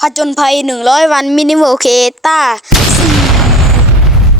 ผจญภัยหนึ่งร้อยวันมินิเวลเคต้า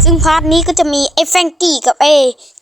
ซึ่งพาร์ทนี้ก็จะมีไอ้แฟงกี้กับไอ้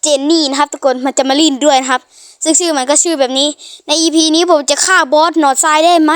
เจนนี่นะครับทุกคนมันจะมาลินด้วยนะครับ ซึ่งชื่อมันก็ชื่อแบบนี้ ใน EP นี้ผมจะฆ่าบอสหนอดทรายได้ไหม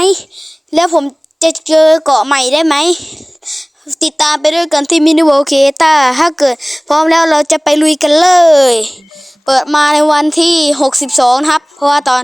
แล้วผมจะเจอเกาะใหม่ได้ไหม ติดตามไปด้วยกันที่มินิเวลเคต้าถ้าเกิดพร้อมแล้วเราจะไปลุยกันเลย เปิดมาในวันที่ 62นะครับ เพราะว่าตอน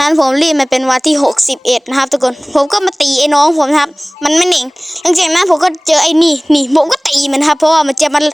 นั้นผมรีบมันเป็นวันที่ 61 นะครับทุกคน ผมก็มาตีไอ้น้องผมนะครับ มันไม่หนิงหลังจากนั้นผมก็เจอไอ้นี่นี่ผมก็ตีมันครับ เพราะว่ามันจะมัน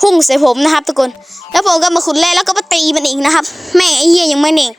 พุ่งใส่ผมนะครับทุกคน แล้วผมก็มาขุดแร่แล้วก็มาตีมันอีกนะครับ แม่ไอ้เหี้ยยังไม่หนิง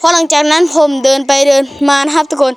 พอหลังจากนั้นผมเดินไปเดินมานะครับ ทุกคน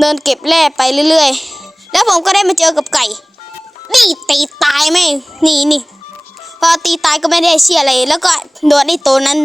เดินเก็บแร่ไปเรื่อย ๆ แล้วผมก็ได้มาเจอกับไก่ นี่ตีตายไหมนี่นี่พอตีตายก็ไม่ได้เชี่ยอะไร แล้วก็โดนไอ้ตัวนั้น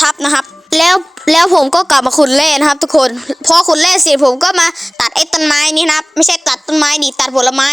ทับนะครับ แล้ว แล้วผมก็กลับมาขุดแร่นะครับ ทุกคน พอขุดแร่เสร็จผมก็มาตัดไอ้ต้นไม้นี่นะครับ ไม่ใช่ตัดต้นไม้ดิตัดผลไม้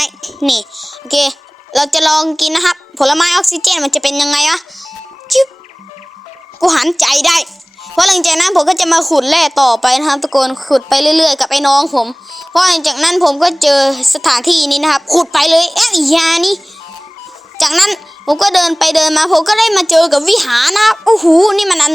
นี่โอเค เราจะลองกินนะครับ ผลไม้ออกซิเจนมันจะเป็นยังไงวะจิ๊บกูหันใจได้เพราะหลังจากนั้นผมก็จะมาขุดแร่ต่อไปนะครับ ทุกคนขุดไปเรื่อย ๆ กับไอ้น้องผม เพราะหลังจากนั้นผมก็เจอสถานที่นี้นะครับ ขุดไปเลยเอ๊ะอียานี่จากนั้นผมก็เดินไปเดินมาผมก็ได้มาเจอกับวิหารนะโอ้โหนี่มันอัน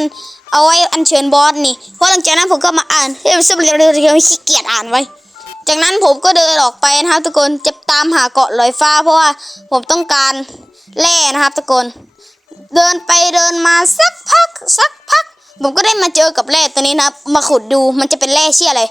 เอาไว้อัญเชิญบอสนี่เพราะหลังจากนั้นผมก็มาอ่านเฮ้ยสบเร็วๆขี้เกียจอ่านไว้ จากนั้นผมก็เดินออกไปนะครับทุกคนจะตามหาเกาะลอยฟ้า เพราะว่าผมต้องการแร่นะครับทุกคนเดินไปเดินมาสักพักสักพัก ผมก็ได้มาเจอกับแร่ตัวนี้นะครับมาขุดดูมันจะเป็นแร่เชี่ยอะไร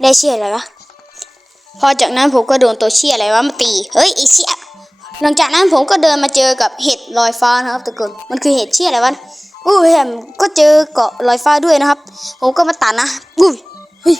แร่เชี่ยอะไรวะพอจากนั้นผมก็โดนตัวเชี่ยอะไรวะมาตีเฮ้ยไอเชี่ยหลังจากนั้นผมก็เดินมาเจอกับเห็ดลอยฟ้านะครับทุกคนมันคือเห็ดเชี่ยอะไรวะ อู้แฮมก็เจอเกาะลอยฟ้าด้วยนะครับ ผมก็มาตัดนะอุ้ยเฮ้ย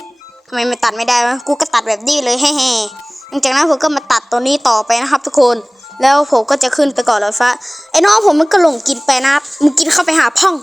ทำไมไม่ตัดไม่ได้วะกูก็ตัดแบบนี้เลยแฮ่ๆหลังจากนั้นผมก็มาตัดตัวนี้ต่อไปนะครับ ทุกคน แล้วผมก็จะขึ้นไปเกาะลอยฟ้าไอ้น้องผมมันก็หลงกินไปนะครับมันกินเข้าไปหาพ่อง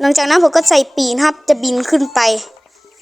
หลังจากนั้นผมก็ใส่ปีนะครับ จะบินขึ้นไป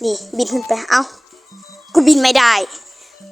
นี่บินขึ้นไป เอ้ากูบินไม่ได้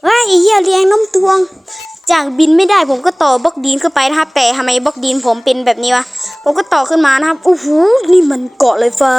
ว้าไอ้เหี้ยเลี้ยงน้ำตวง จากบินไม่ได้ผมก็ต่อบล็อกดินขึ้นไปนะครับ แต่ทำไมบล็อกดินผมเป็นแบบนี้วะผมก็ต่อขึ้นมานะครับโอ้โหนี่มันเกาะเลยฟ้า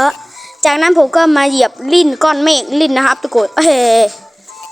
จากนั้นผมก็มาเหยียบลิ้นก้อนเมฆลิ้นนะครับทุกคนเฮ้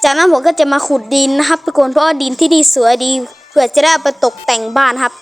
จากนั้นผมก็จะมาขุดดินนะครับทุกคนเพราะดินที่ดีสวยดีเพื่อจะได้ไปตกแต่งบ้านครับ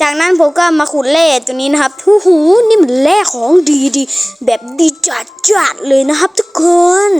จากนั้นผมก็มาขุดแร่ตัวนี้นะครับโอ้โหนี่มันแร่ของดีดีแบบดีจัดจัดเลยนะครับ ทุกคน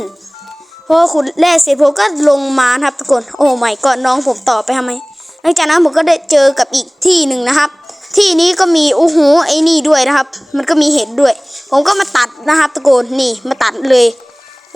พอขุดแร่เสร็จผมก็ลงมาครับทุกคน โอ้ไม่ก็น้องผมต่อไปทำไม หลังจากนั้นผมก็ได้เจอกับอีกที่หนึ่งนะครับ ที่นี้ก็มีโอ้โหไอ้นี่ด้วยนะครับ มันก็มีเห็ดด้วย ผมก็มาตัดนะครับทุกนนี่มาตัดเลย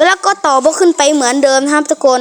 แล้วก็ต่อบล็อกขึ้นไปเหมือนเดิมนะครับทุกน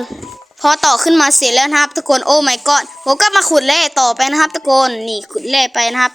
พอต่อขึ้นมาเสร็จแล้วนะครับทุกนโอ้ไม่ก็ผมก็มาขุดแร่ต่อไปนะครับทุกนนี่ขุดแร่ไปนะครับ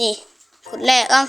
นี่ขุดแร่เอ้า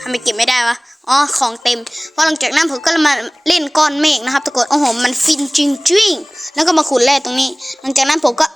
ทำไมเก็บไม่ได้วะอ๋อของเต็มพอหลังจากนั้นผมก็มาเล่นก้อนเมฆนะครับทุกนโอ้โหมันฟินจริงจริงๆแล้วก็มาขุดแร่ตรงนี้ หลังจากนั้นผมก็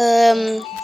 ออ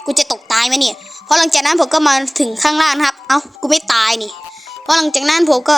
กูจะตกตายไหมเนี่ยพอหลังจากนั้นผมก็มาถึงข้างล่างนะครับ เอ้ากูไม่ตายนี่พอหลังจากนั้นผมก็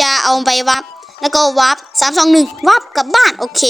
จะเอาไปวับแล้วก็วับสามสองหนึ่งวับกลับบ้านโอเค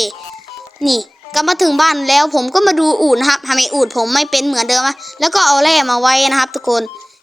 นี่กลับมาถึงบ้านแล้วผมก็มาดูอูดนะครับทำไมอูดผมไม่เป็นเหมือนเดิมอะแล้วก็เอาแร่มาไว้นะครับ ทุกคน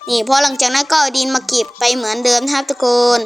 นี่พอหลังจากนั้นก็เอาดินมาเก็บไปเหมือนเดิมนะครับทุกคน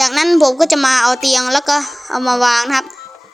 จากนั้นผมก็จะมาเอาเตียงแล้วก็เอามาวางนะครับ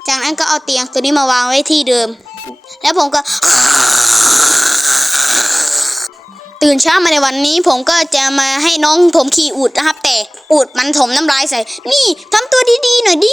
จากนั้นก็เอาเตียงตัวนี้มาวางไว้ที่เดิม แล้วผมก็ ตื่นเช้ามาในวันนี้ ผมก็จะมาให้น้องผมขี่อูดนะครับ แต่อูดมันถมน้ำลายใส่ นี่ทำตัวดีๆหน่อยดิ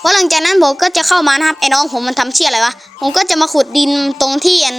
เพราะหลังจากนั้นผมก็จะเข้ามานะครับไอ้น้องผมมันทำเชี่ยอะไรวะผมก็จะมาขุดดินตรงที่อัน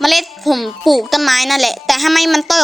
เมล็ดผมปลูกต้นไม้นั่นแหละ แต่ทำไมมันโต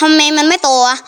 ทำไมมันไม่โตอะ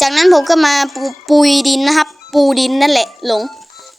จากนั้นผมก็มาปูปุยดินนะครับ ปูดินนั่นแหละหลง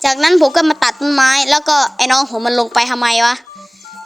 จากนั้นผมก็มาตัดต้นไม้ แล้วก็ไอ้น้องผมมันลงไปทำไมวะ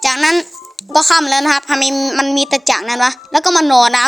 จากนั้น ก็ค่ำแล้วนะครับทำไมมันมีต่จากนั้นวะ แล้วก็มานอนนะ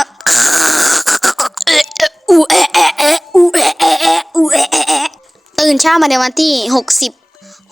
อูแอะแอะแออูแอะแอะแออูแอะแอะแอตื่นเช้ามาในวันที่หกสิบ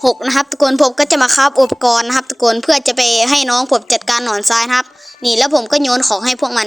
หกนะครับทุกคนผมก็จะมาคราบอุปกรณ์นะครับทุกคนเพื่อจะไปให้น้องผมจัดการหนอนทรายนะครับ นี่แล้วผมก็โยนของให้พวกมัน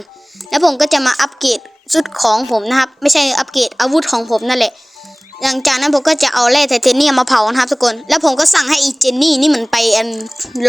แล้วผมก็จะมาอัปเกรดชุดของผมนะครับ ไม่ใช่อัปเกรดอาวุธของผมนั่นแหละ หลังจากนั้นผมก็จะเอาแร่ไทเทเนียมมาเผานะครับทุกคน แล้วผมก็สั่งให้อีเจนนี่นี่มันไปอัน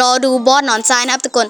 รอดูบอสหนอนทรายนะครับทุกคน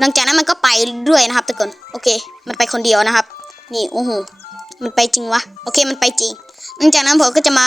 หลังจากนั้นมันก็ไปด้วยนะครับทุกคน โอเค มันไปคนเดียวนะครับ นี่โอ้โห มันไปจริงวะ โอเค มันไปจริง หลังจากนั้นผมก็จะมา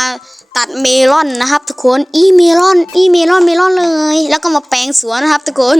ตัดเมลอนนะครับ ทุกคน อีเมลอน อีเมลอน เมลอนเลย แล้วก็มาแปลงสวนนะครับ ทุกคน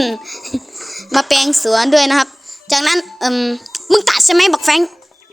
มาแปลงสวนด้วยนะครับ จากนั้นเอืมมึงตัดใช่ไหมบักแฟง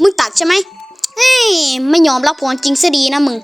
มึงตัดใช่ไหมเฮ้ย ไม่ยอมรับความจริงซะดีนะมึง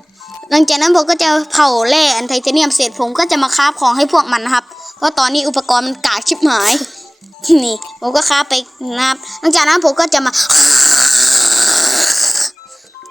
หลังจากนั้นผมก็จะเผาแร่อันไทเทเนียมเสร็จผมก็จะมาคราฟของให้พวกมันนะครับ เพราะตอนนี้อุปกรณ์มันกากชิบหายนี่ผมก็คราฟไปนะครับ หลังจากนั้นผมก็จะมา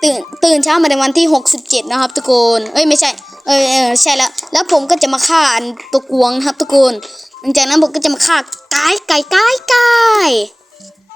ตื่นตื่นเช้ามาในวันที่ 67 นะครับทุกคนเอ้ยไม่ใช่เออเออใช่แล้ว แล้วผมก็จะมาฆ่าอันตัวกวงนะครับทุกคนหลังจากนั้นผมก็จะมาฆ่าไก่ไก่ไก่ไก่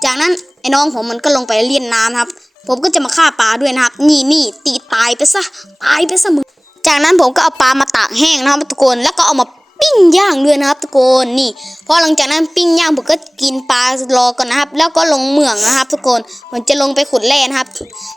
จากนั้นไอ้น้องผมมันก็ลงไปเล่นน้ำครับ ผมก็จะมาฆ่าปลาด้วยนะครับ นี่นี่ตีตายไปซะตายไปซะมึงจากนั้นผมก็เอาปลามาตากแห้งนะครับทุกคนแล้วก็เอามาปิ้งย่างด้วยนะครับทุกคนนี่พอหลังจากนั้นปิ้งย่างผมก็กินปลารอก่อนนะครับ แล้วก็ลงเหมืองนะครับ ทุกคนผมจะลงไปขุดแร่นะครับ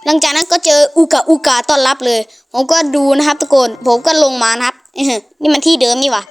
หลังจากนั้นก็เจออูกาอูกาต้อนรับเลย ผมก็ดูนะครับ ทุกคนผมก็ลงมานะครับนี่มันที่เดิมนี่วะ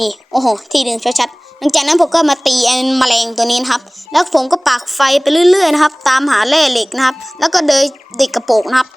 นี่โอ้โหที่เดิมชัดๆ ลังจากนั้นผมก็มาตีไอ้แมลงตัวนี้นะครับ แล้วผมก็ปักไฟไปเรื่อย ๆ นะครับ ตามหาแร่เหล็กนะครับ แล้วก็เดินเด็กกระโปรงนะครับ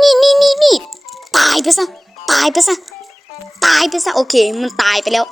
นี่นี่นี่นี่ตายไปซะตายไปซะตายไปซะโอเค มันตายไปแล้ว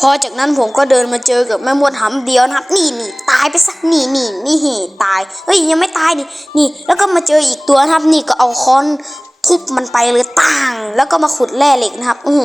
พอจากนั้นผมก็เดินมาเจอกับแม่มดหำเดียวนะครับ นี่นี่ตายไปซะนี่นี่นี่เหตายเฮ้ยยังไม่ตายดินี่ แล้วก็มาเจออีกตัวนะครับ นี่ก็เอาค้อนทุบมันไปเลยต่าง แล้วก็มาขุดแร่เหล็กนะครับ อือ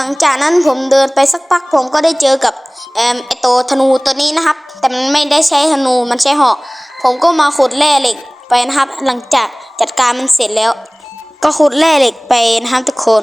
หลังจากนั้นผมเดินไปสักพักผมก็ได้เจอกับแอมไอตัวธนูตัวนี้นะครับ แต่มันไม่ได้ใช้ธนูมันใช้หอกผมก็มาขุดแร่เหล็กไปนะครับ หลังจากจัดการมันเสร็จแล้ว ก็ขุดแร่เหล็กไปนะครับทุกคน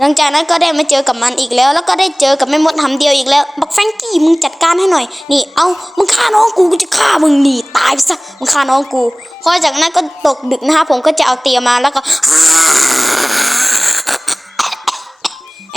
หลังจากนั้นก็ได้มาเจอกับมันอีกแล้ว แล้วก็ได้เจอกับแม่มดหำเดียวอีกแล้วบักแฟงกี้มึงจัดการให้หน่อยนี่เอามึงฆ่าน้องกูกูจะฆ่ามึงหนีตายไปซะมึงฆ่าน้องกูพอจากนั้นก็ตกดึกนะครับผมก็จะเอาเตียมาแล้วก็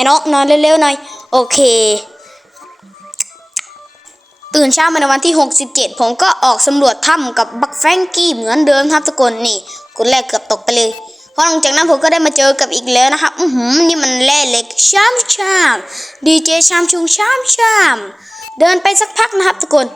น้องนอนเร็วๆหน่อย โอเค ตื่นเช้ามาในวันที่ 67 ผมก็ออกสำรวจถ้ำกับบักแฟรงกี้เหมือนเดิมครับทุกคนนี่คนแรกเกือบตกไปเลยเพราะหลังจากนั้นผมก็ได้มาเจอกับอีกแล้วนะครับอือหือนี่มันแร่เหล็กชามชามดีเจชามชุงชามชามเดินไปสักพักนะครับทุกคน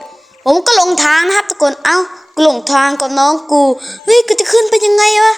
ผมก็หลงทางนะครับทุกคน เอ้ากูหลงทางกับน้องกู เฮ้ย กูจะขึ้นไปยังไงวะ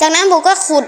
จากนั้นผมก็ขุด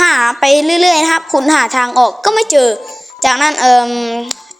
หาไปเรื่อยๆนะครับขุดหาทางออกก็ไม่เจอ จากนั้นเอิม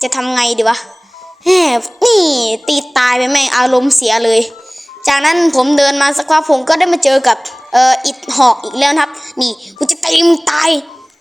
จะทำไงดีวะแหมนี่ตีตายไปแม่งอารมณ์เสียเลย จากนั้นผมเดินมาสักพักผมก็ได้มาเจอกับเอ่ออิดหอกอีกแล้วนะครับ นี่กูจะตีมึงตาย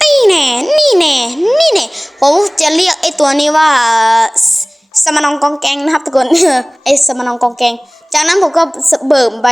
นี่แน่นี่แน่นี่แน่ผมจะเรียกไอ้ตัวนี้ว่าสมานองกองแกงนะครับทุกคนไอ้สมานองกองแกง จากนั้นผมก็เบิ่มใบ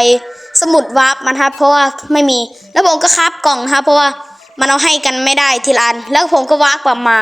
สมุดวาร์ปมานครับเพราะว่าไม่มี แล้วผมก็คาบกล่องครับเพราะว่า มันเอาให้กันไม่ได้ทีละอัน แล้วผมก็วากกลับมา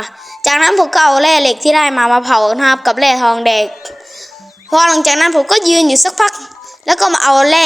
จากนั้นผมก็เอาแร่เหล็กที่ได้มามาเผานะครับกับแร่ทองแดงพอหลังจากนั้นผมก็ยืนอยู่สักพัก แล้วก็มาเอาแร่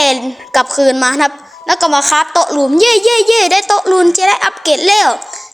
กลับคืนมานะครับ แล้วก็มาคราฟโต๊ะลูมเย่เย่เย่ได้โต๊ะลูนจะได้อัปเกรดแล้ว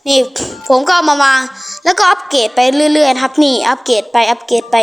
นี่ผมก็เอามาวางแล้วก็อัปเกรดไปเรื่อยๆครับ นี่อัปเกรดไปอัปเกรดไป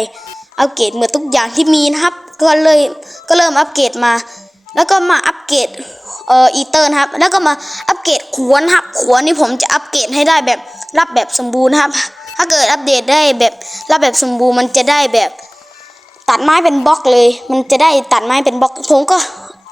อัปเกรดเหมือนทุกอย่างที่มีนะครับ ก็เลยก็เริ่มอัปเกรดมา แล้วก็มาอัปเกรดเอ่ออีเตอร์นะครับ แล้วก็มาอัปเกรดขวนครับขวนนี่ผมจะอัปเกรดให้ได้แบบรับแบบสมบูรณ์นะครับ ถ้าเกิดอัปเดตได้แบบรับแบบสมบูรณ์มันจะได้แบบ ตัดไม้เป็นบล็อกเลย มันจะได้ตัดไม้เป็นบล็อก ผมก็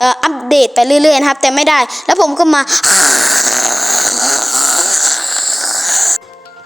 เอ่ออัปเดตไปเรื่อยๆนะครับ แต่ไม่ได้ แล้วผมก็มา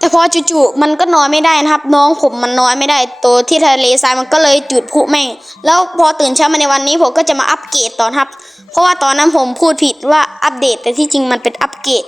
แต่พอจู่ๆมันก็นอนไม่ได้นะครับ น้องผมมันนอนไม่ได้ตัวที่ทะเลทรายมันก็เลยจุดพุแม่ง แล้วพอตื่นเช้ามาในวันนี้ผมก็จะมาอัปเกรดต่อครับ เพราะว่าตอนนั้นผมพูดผิดว่าอัปเดตแต่ที่จริงมันเป็นอัปเกรด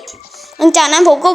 หลังจากนั้นผมก็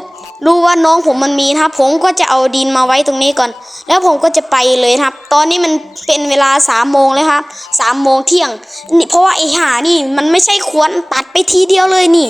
รู้ว่าน้องผมมันมีนะครับ ผมก็จะเอาดินมาไว้ตรงนี้ก่อน แล้วผมก็จะไปเลยครับ ตอนนี้มันเป็นเวลาสามโมงเลยครับสามโมงเที่ยงนี่เพราะว่าไอ้หานี่มันไม่ใช่ควรตัดไปทีเดียวเลยนี่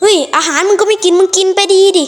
เฮ้ยอาหารมึงก็ไม่กินมึงกินไปดีดิ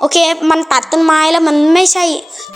โอเค มันตัดต้นไม้แล้วมันไม่ใช่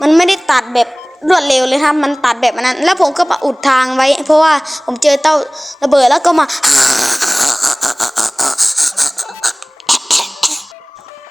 มันไม่ได้ตัดแบบรวดเร็วเลยครับมันตัดแบบนั้น แล้วผมก็มาอุดทางไว้ เพราะว่าผมเจอเต้าระเบิดแล้วก็มา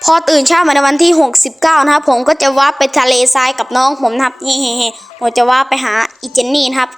พอตื่นเช้ามาในวันที่ 69 นะครับ ผมก็จะว่าไปทะเลทรายกับน้องผมนะครับเฮ้ผมจะว่าไปหาอีเจนนี่นะครับ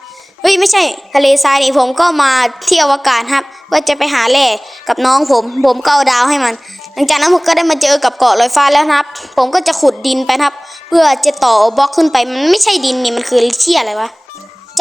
เฮ้ยไม่ใช่ทะเลทรายนี่ผมก็มาเที่ยวอากาศครับ ว่าจะไปหาแร่กับน้องผม ผมก็เอาดาวให้มัน หลังจากนั้นผมก็ได้มาเจอกับเกาะลอยฟ้าแล้วนะครับ ผมก็จะขุดดินไปครับ เพื่อจะต่อบล็อกขึ้นไป มันไม่ใช่ดินนี่มันคือเชี่ยอะไรวะ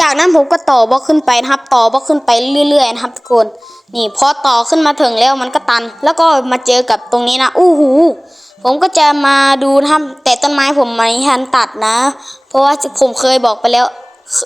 จากนั้นผมก็ต่อบล็อกขึ้นไปนะครับ ต่อบล็อกขึ้นไปเรื่อยๆนะครับทุกคน นี่พอต่อขึ้นมาถึงแล้วมันก็ตัน แล้วก็มาเจอกับตรงนี้นะ อู้หูผมก็จะมาดูนะครับแต่ต้นไม้ผมไม่ทันตัดนะ เพราะว่าผมเคยบอกไปแล้ว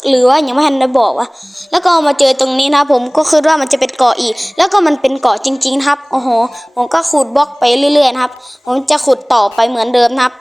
หรือว่ายังไม่ทันได้บอกว่า แล้วก็มาเจอตรงนี้นะครับผมก็คิดว่ามันจะเป็นเกาะอีก แล้วก็มันเป็นเกาะจริงๆครับโอ้โห ผมก็ขุดบล็อกไปเรื่อยๆครับ ผมจะขุดต่อไปเหมือนเดิมครับ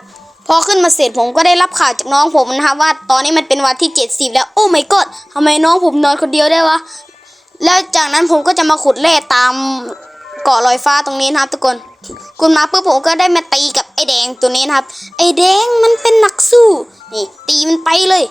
พอขึ้นมาเสร็จผมก็ได้รับข่าวจากน้องผมนะครับว่าตอนนี้มันเป็นวันที่ 70 แล้วโอ้ไม่กดทำไมน้องผมนอนคนเดียวได้วะแล้วจากนั้นผมก็จะมาขุดแร่ตามเกาะลอยฟ้าตรงนี้นะครับทุกคนคุณมาปุ๊บผมก็ได้มาตีกับไอ้แดงตัวนี้นะครับ ไอ้แดงมันเป็นนักสู้นี่ตีมันไปเลย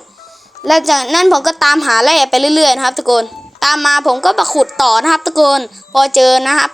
แล้วจากนั้นผมก็ตามหาแร่ไปเรื่อยๆนะครับทุกคน ตามมาผมก็มาขุดต่อนะครับทุกคนพอเจอนะครับ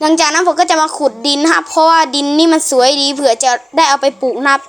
หลังจากนั้นผมก็จะมาขุดดินนะครับ เพราะว่าดินนี่มันสวยดีเผื่อจะได้เอาไปปลูกนะครับ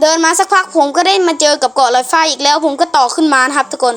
เดินมาสักพักผมก็ได้มาเจอกับเกาะลอยฟ้าอีกแล้ว ผมก็ต่อขึ้นมานะครับ ทุกคน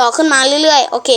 ต่อขึ้นมาเรื่อยๆ โอเค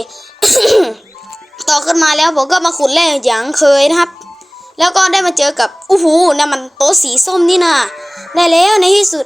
ต่อขึ้นมาแล้วผมก็มาขุดแร่อย่างเคยนะครับ แล้วก็ได้มาเจอกับอู้หูนั่นมันโต๊ะสีส้มนี่นะได้แล้วในที่สุด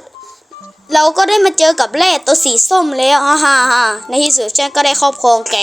เราก็ได้มาเจอกับแร่ตัวสีส้มแล้วฮ่าฮ่าฮ่าในที่สุดฉันก็ได้ครอบครองแก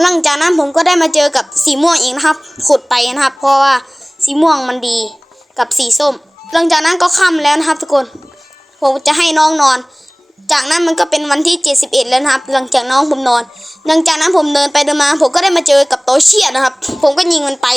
หลังจากนั้นผมก็ได้มาเจอกับสีม่วงอีกนะครับ ขุดไปนะครับ เพราะว่าสีม่วงมันดีกับสีส้ม หลังจากนั้นก็ค่ำแล้วนะครับทุกคน ผมจะให้น้องนอน จากนั้นมันก็เป็นวันที่ 71 แล้วนะครับ หลังจากน้องผมนอน หลังจากนั้นผมเดินไปเดินมา ผมก็ได้มาเจอกับโตเชียนะครับ ผมก็ยิงมันไป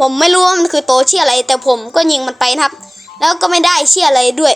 ผมไม่รู้ว่ามันคือโตเชียอะไร แต่ผมก็ยิงมันไปนะครับ แล้วก็ไม่ได้เชียอะไรด้วย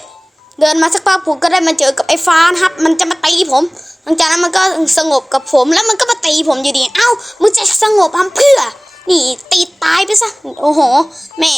เดินมาสักพักผมก็ได้มาเจอกับไอ้ฟ้านะครับ มันจะมาตีผมหลังจากนั้นมันก็สงบกับผมแล้วมันก็มาตีผมอยู่ดี เอ้ามึงจะสงบทำเพื่อ นี่ตีตายไปซะ โอ้โห แม่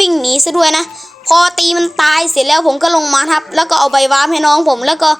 วิ่งหนีซะด้วยนะ พอตีมันตายเสร็จแล้วผมก็ลงมาครับ แล้วก็เอาใบวาร์ปให้น้องผมแล้วก็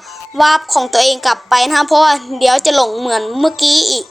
วาร์ปของตัวเองกลับไปนะครับเพราะว่าเดี๋ยวจะหลงเหมือนเมื่อกี้อีก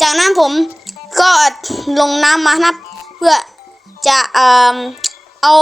จากนั้นผมก็ลงน้ำมาครับ เพื่อจะเอ่อเอา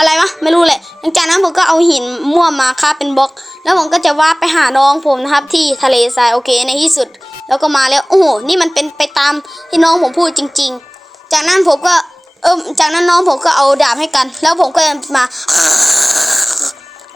อะไรวะไม่รู้แหละหลังจากนั้นผมก็เอาหินม่วงมาคาบเป็นบล็อก แล้วผมก็จะว่าไปหาน้องผมนะครับ ที่ทะเลทรายโอเคในที่สุด แล้วก็มาแล้วโอ้โหนี่มันเป็นไปตามที่น้องผมพูดจริง ๆ จากนั้นผมก็เออจากนั้นน้องผมก็เอาดาบให้กัน แล้วผมก็มา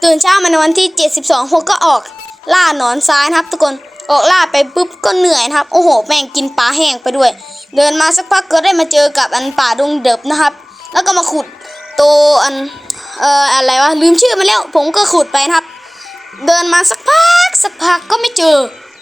ตื่นเช้ามาในวันที่ 72ผมก็ออกล่าหนอนทรายนะครับทุกคนออกล่าไปปุ๊บก็เหนื่อยนะครับ โอ้โหแม่งกินปลาแห้งไปด้วย เดินมาสักพักก็ได้มาเจอกับอันป่าดงเดิบนะครับ แล้วก็มาขุด ตัวอันเอ่ออะไรวะลืมชื่อมันแล้ว ผมก็ขุดไปนะครับ เดินมาสักพักสักพักก็ไม่เจอ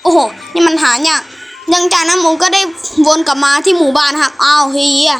โอ้โห นี่มันหายากหลังจากนั้นผมก็ได้วนกลับมาที่หมู่บ้านครับอ้าวเฮีย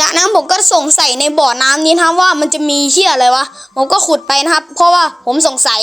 จากนั้นผมก็สงสัยในบ่อน้ำนี้นะครับว่ามันจะมีเชี่ยอะไรวะผมก็ขุดไปนะครับ เพราะว่าผมสงสัย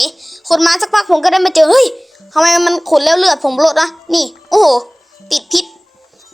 ขุดมาสักพักผมก็ได้มาเจอเฮ้ยทำไมมันขุดแล้วเลือดผมลดวะนี่ โอ้โหติดพิษ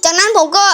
จากนั้นผมก็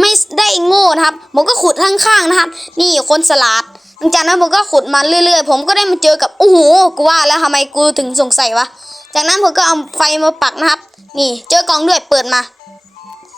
ไม่ได้โง่นะครับ ผมก็ขุดข้างๆนะครับ นี่คนสลัดหลังจากนั้นผมก็ขุดมาเรื่อยๆ ผมก็ได้มาเจอกับโอ้โหกูว่าแล้วทำไมกูถึงสงสัยวะจากนั้นผมก็เอาไฟมาปักนะครับ นี่เจอกล่องด้วยเปิดมา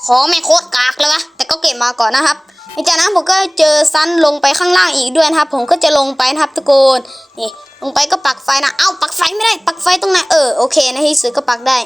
ของแม่โคตรกากเลยวะแต่ก็เก็บมาก่อนนะครับหลังจากนั้นผมก็เจอซันลงไปข้างล่างอีกด้วยนะครับ ผมก็จะลงไปนะครับทุกคนนี่ลงไปก็ปักไฟนะเอ้าปักไฟไม่ได้ปักไฟตรงไหนเออโอเคในที่สุดก็ปักได้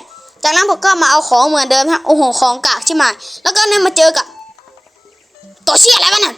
จากนั้นผมก็มาเอาของเหมือนเดิมครับโอ้โหของกากใช่ไหมแล้วก็เนี่ยมาเจอกับตัวเชี่ยอะไรวะนั่น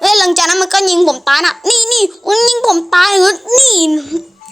เอ้ยหลังจากนั้นมันก็ยิงผมตายนะนี่นี่มันยิงผมตายเหรอนี่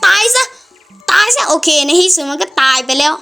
ตายซะตายซะโอเคในที่สุดมันก็ตายไปแล้ว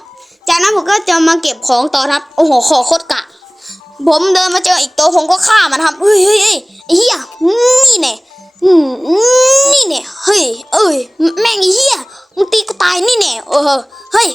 จากนั้นผมก็จะมาเก็บของต่อครับโอ้โหขอโคตรกะ ผมเดินมาเจออีกตัวผมก็ฆ่ามันครับเฮ้ยเฮ้ยเฮ้ยไอ้เหี้ยนี่แน่นี่แน่เฮ้ยเอ้ยแม่งเหี้ยมึงตีกูตายนี่แน่เออเฮ้ย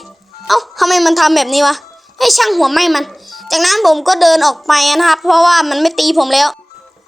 เอ้าทำไมมันทำแบบนี้วะให้ช่างหัวไหม้มัน จากนั้นผมก็เดินออกไปนะครับ เพราะว่ามันไม่ตีผมแล้ว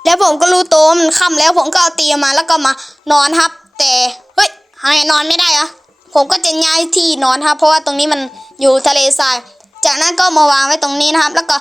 แล้วผมก็รู้ตัวมันค่ำแล้วผมก็เอาเตียมาแล้วก็มานอนครับ แต่เฮ้ยทำไมนอนไม่ได้อะผมก็จะย้ายที่นอนครับ เพราะว่าตรงนี้มันอยู่ทะเลทราย จากนั้นก็มาวางไว้ตรงนี้นะครับ แล้วก็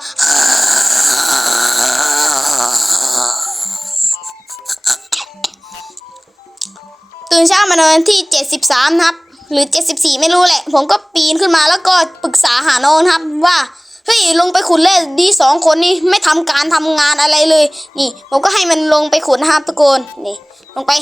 ตื่นเช้ามาในวันที่ 73 นะครับ หรือ 74 ไม่รู้แหละ ผมก็ปีนขึ้นมาแล้วก็ปรึกษาหาน้องครับว่าเฮ้ยลงไปขุดเล่ดีสองคนนี่ไม่ทำการทำงานอะไรเลย นี่ผมก็ให้มันลงไปขุดนะครับทุกคนนี่ลงไป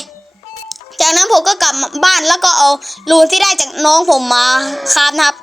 จากนั้นผมก็กลับบ้านแล้วก็เอารูนที่ได้จากน้องผมมาคาบนะครับ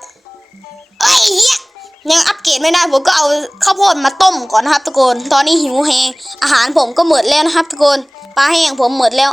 เอ้ยเหี้ยยังอัปเกรดไม่ได้ผมก็เอาข้าวโพดมาต้มก่อนนะครับทุกคน ตอนนี้หิวแหงอาหารผมก็หมดแล้วนะครับทุกคนปลาแห้งผมหมดแล้ว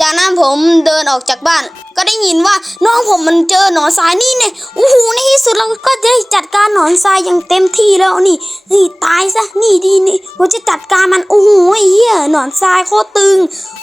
จากนั้นผมเดินออกจากบ้าน ก็ได้ยินว่าน้องผมมันเจอหนอนทรายนี่เนี่ยโอ้โหในที่สุดเราก็ได้จัดการหนอนทรายอย่างเต็มที่แล้วนี่นี่ตายซะนี่ดีนี่ผมจะจัดการมันโอ้โหไอ้เหี้ยหนอนทรายโคตรตึง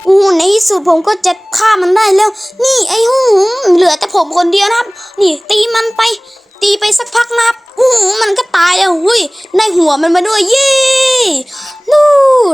โอ้โหในที่สุดผมก็จะฆ่ามันได้แล้ว นี่ไอ้หูเหลือแต่ผมคนเดียวนะครับ นี่ตีมันไป ตีไปสักพักนับอู้มันก็ตายแล้วหุ้ยได้หัวมันมาด้วยเย้นู่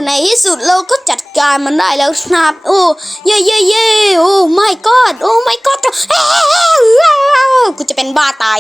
ในที่สุดเราก็จัดการมันได้แล้วนะครับโอ้เย่เย่เย่โอ้ my god โอ้ my god กูจะเป็นบ้าตาย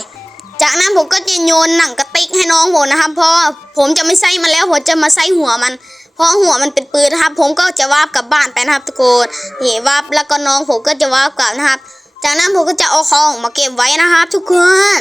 จากนั้นผมก็จะโยนหนังกระติกให้น้องผมนะครับเพราะผมจะไม่ใส่มันแล้วผมจะมาใส่หัวมันเพราะหัวมันเป็นปืนนะครับ ผมก็จะวาบกลับบ้านไปนะครับทุกคนนี่วาบแล้วก็น้องผมก็จะวาบกลับนะครับ จากนั้นผมก็จะเอาของมาเก็บไว้นะครับ ทุกคน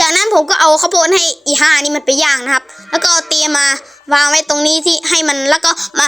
จากนั้นผมก็เอาข้าวโพดให้อีห้านี่มันไปย่างนะครับ แล้วก็เอาเตียมาวางไว้ตรงนี้ที่ให้มันแล้วก็มา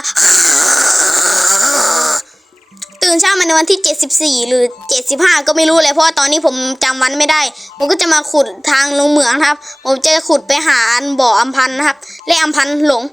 ตื่นเช้ามาในวันที่ 74 หรือ 75 ก็ไม่รู้เลยเพราะว่าตอนนี้ผมจำวันไม่ได้ ผมก็จะมาขุดทางลงเหมืองนะครับ ผมจะขุดไปหาอันบ่ออัมพันนะครับ และอัมพันหลง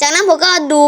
จากนั้นผมก็ดู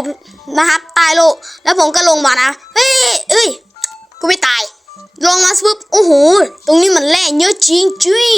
นะครับตายโลก แล้วผมก็ลงมานะเฮ้ยเอ้ยกูไม่ตาย ลงมาปุ๊บโอ้โห ตรงนี้มันแร่เยอะจริงจริง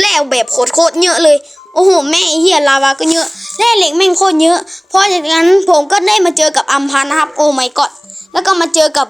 แร่แบบโคตรเยอะเลย โอ้โห แม่อ้เฮียลาวาก็เยอะแร่เหล็กแม่งโคตรเยอะ เพราะจากนั้นผมก็ได้มาเจอกับอัมพันนะครับ โอ้ my god แล้วก็มาเจอกับ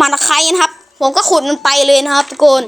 มานาไคนะครับ ผมก็ขุดมันไปเลยนะครับทุกคน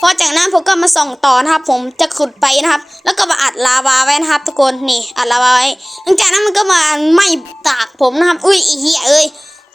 พอจากนั้นผมก็มาส่องต่อนะครับ ผมจะขุดไปนะครับ แล้วก็มาอัดลาวาไว้นะครับ ทุกคนนี่อัดลาวาไว้หลังจากนั้นมันก็มาไหม้ดากผมนะครับ อุ้ยอีเหี้ยเอ้ย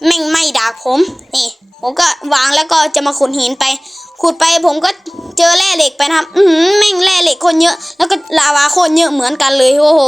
แม่งไม้ดาผม นี่ ผมก็วางแล้วก็จะมาขุดหินไป ขุดไปผมก็เจอแร่เหล็กไปนะครับ อือหือแม่งแร่เหล็กคนเยอะ แล้วก็ลาวาคนเยอะเหมือนกันเลย โอ้โห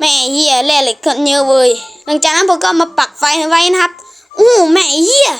แม่เหี้ยแร่เหล็กคนเยอะเว้ย หลังจากนั้นผมก็มาปักไฟไว้นะครับ อู้แม่เหี้ย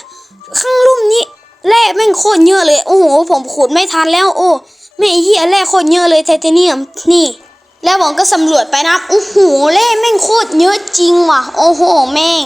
ข้างลุ่มนี้แร่แม่งโคตรเยอะเลย โอ้โห ผมขุดไม่ทันแล้ว โอ้แม่เหี้ยแร่โคตรเยอะเลยไทเทเนียม นี่ แล้วผมก็สำรวจไปนะครับโอ้โหแร่แม่งโคตรเยอะจริงว่ะ โอ้โห แม่ง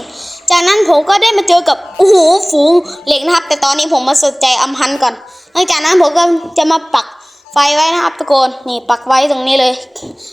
จากนั้นผมก็ได้มาเจอกับโอ้โหฝูงเหล็กนะครับ แต่ตอนนี้ผมมาสนใจอัมพันธ์ก่อนหลังจากนั้นผมก็จะมาปักไฟไว้นะครับทุกคนนี่ปักไว้ตรงนี้เลย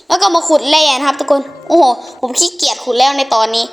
แล้วก็มาขุดแร่นะครับทุกคนโอ้โหผมขี้เกียจขุดแล้วในตอนนี้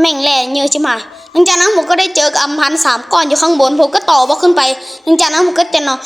แม่งแร่เยอะใช่ไหมหลังจากนั้นผมก็ได้เจอกับอัมพันธ์สามก้อนอยู่ข้างบน ผมก็ต่อบล็อกขึ้นไปหลังจากนั้นผมก็จะนอน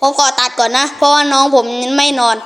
ผมขอตัดก่อนนะ เพราะว่าน้องผมไม่นอน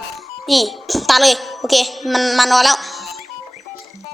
นี่ตัดเลย โอเค มันมานอนแล้ว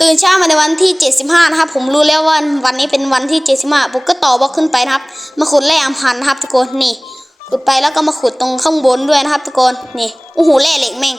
ตื่นเช้ามาในวันที่ 75 นะครับ ผมรู้แล้วว่าวันนี้เป็นวันที่ 75ผมก็ต่อบล็อกขึ้นไปนะครับ มาขุดแร่อัมพันนะครับทุกคนนี่ขุดไปแล้วก็มาขุดตรงข้างบนด้วยนะครับทุกคนนี่โอ้โหแร่เหล็กแม่ง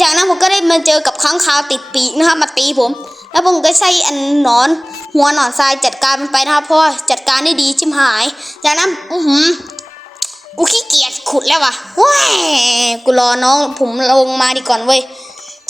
จากนั้นผมก็ได้มาเจอกับค้างคาวติดปีกนะครับมาตีผม แล้วผมก็ใช้อันนอน หัวหนอนทรายจัดการมันไปนะครับเพราะว่าจัดการได้ดีชิมหาย จากนั้นอือหือ กูขี้เกียจขุดแล้ววะว้ายกูรอน้องผมลงมาดีก่อนเว้ย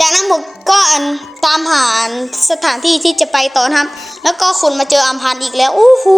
จากนั้นผมก็อันตามหาสถานที่ที่จะไปต่อนะครับ แล้วก็คุณมาเจออัมพันธ์อีกแล้ว อู้หู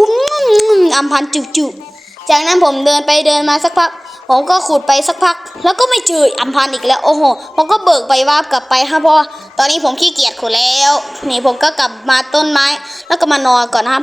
อัมพันธ์จุๆจากนั้นผมเดินไปเดินมาสักพัก ผมก็ขุดไปสักพัก แล้วก็ไม่เจออัมพันธ์อีกแล้ว โอ้โห ผมก็เบิกใบวาบกลับไปครับเพราะว่าตอนนี้ผมขี้เกียจขุดแล้ว นี่ผมก็กลับมาต้นไม้ แล้วก็มานอนก่อนนะครับ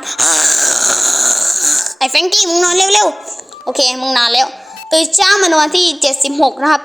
ไอ้แฟงกี้มึงนอนเร็วๆ โอเคมึงนอนแล้วตื่นเช้ามาในวันที่ 76 นะครับ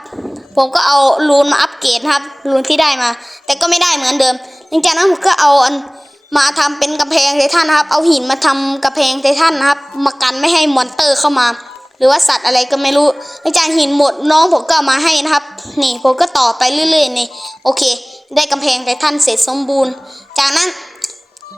ผมก็เอารูนมาอัปเกรดครับรูนที่ได้มา แต่ก็ไม่ได้เหมือนเดิมหลังจากนั้นผมก็เอาอันมาทำเป็นกำแพงไททันนะครับ เอาหินมาทำกำแพงไททันนะครับ มากันไม่ให้มอนเตอร์เข้ามา หรือว่าสัตว์อะไรก็ไม่รู้หลังจากหินหมดน้องผมก็ามาให้นะครับ นี่ผมก็ต่อไปเรื่อยๆนี่โอเค ได้กำแพงไททันเสร็จสมบูรณ์ จากนั้น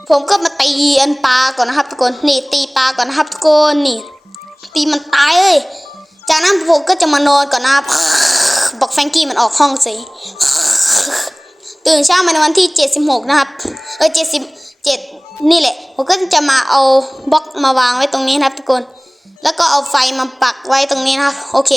ผมก็มาตีอันปลาก่อนนะครับทุกคนนี่ตีปลาก่อนนะครับทุกคนนี่ ตีมันตายเลยจากนั้นผมก็จะมานอนก่อนนะบอกแฟงกี้มันออกห้องสิตื่นเช้ามาในวันที่ 76 นะครับ เออ77 นี่แหละ ผมก็จะมาเอาบล็อกมาวางไว้ตรงนี้นะครับทุกคน แล้วก็เอาไฟมาปักไว้ตรงนี้นะครับ โอเค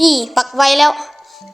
นี่ปักไว้แล้ว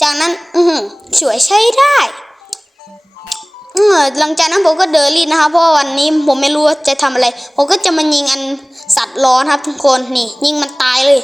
จากนั้น อือสวยใช้ได้เออหลังจากนั้นผมก็เดินรีดนะครับเพราะว่าวันนี้ผมไม่รู้ว่าจะทำอะไร ผมก็จะมายิงอัน สัตว์ร้อนครับทุกคนนี่ยิงมันตายเลย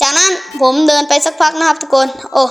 จากนั้นผมเดินไปสักพักนะครับทุกคน โอ้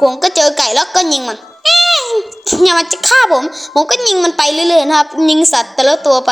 ผมก็เจอไก่แล้วก็ยิงมันเอ๊ะอย่ามาจะฆ่าผม ผมก็ยิงมันไปเรื่อยๆนะครับ ยิงสัตว์แต่ละตัวไป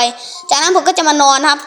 จากนั้นผมก็จะมานอนนครับ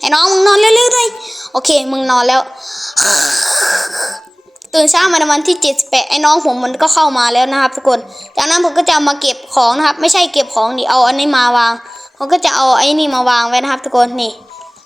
ไอ้น้องมึงนอนเร็วๆด้วยโอเค มึงนอนแล้วตื่นเช้ามาในวันที่78ไอ้น้องผมมันก็เข้ามาแล้วนะครับทุกคน จากนั้นผมก็จะมาเก็บของนะครับ ไม่ใช่เก็บของดิเอาอันนี้มาวาง ผมก็จะเอาไอ้นี่มาวางไว้นะครับ ทุกคนนี่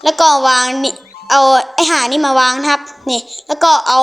แล้วก็วางนี่เอาไอ้หานี่มาวางนะครับ นี่ แล้วก็เอา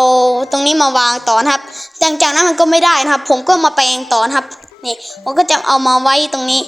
ตรงนี้มาวางต่อนะครับหลังจากนั้นมันก็ไม่ได้นะครับ ผมก็มาแปลงต่อนะครับ นี่ผมก็จะเอามาไว้ตรงนี้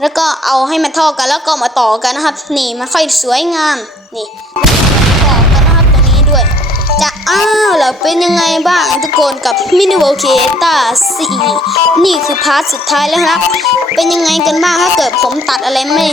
แล้วก็เอาให้มันเท่ากันแล้วก็มาต่อกันนะครับ นี่มันค่อยสวยงามนี่ อ้าวแล้วเป็นยังไงบ้างทุกคนกับมินิโวเคต้าสี่นี่คือพาร์ทสุดท้ายแล้วครับ เป็นยังไงกันบ้างถ้าเกิดผมตัดอะไรไม่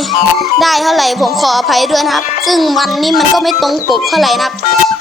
ได้เท่าไหร่ผมขออภัยด้วยนะครับ ซึ่งวันนี้มันก็ไม่ตรงปกเท่าไหร่นะครับ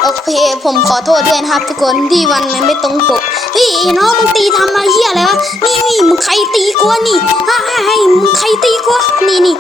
โอเคผมขอโทษด้วยนะครับ ทุกคนที่วันมันไม่ตรงปกเฮ้ยไอ้น้องมึงตีทำมาเฮียอะไรวะนี่นี่มึงใครตีกูวนี่ฮ่าฮ่าให้มึงใครตีกูวนี่นี่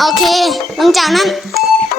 โอเค หลังจากนั้น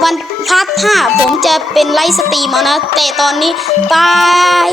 วันพาร์ทห้าผมจะเป็นไลฟ์สตรีมเอานะ แต่ตอนนี้บาย